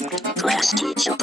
Class teacher.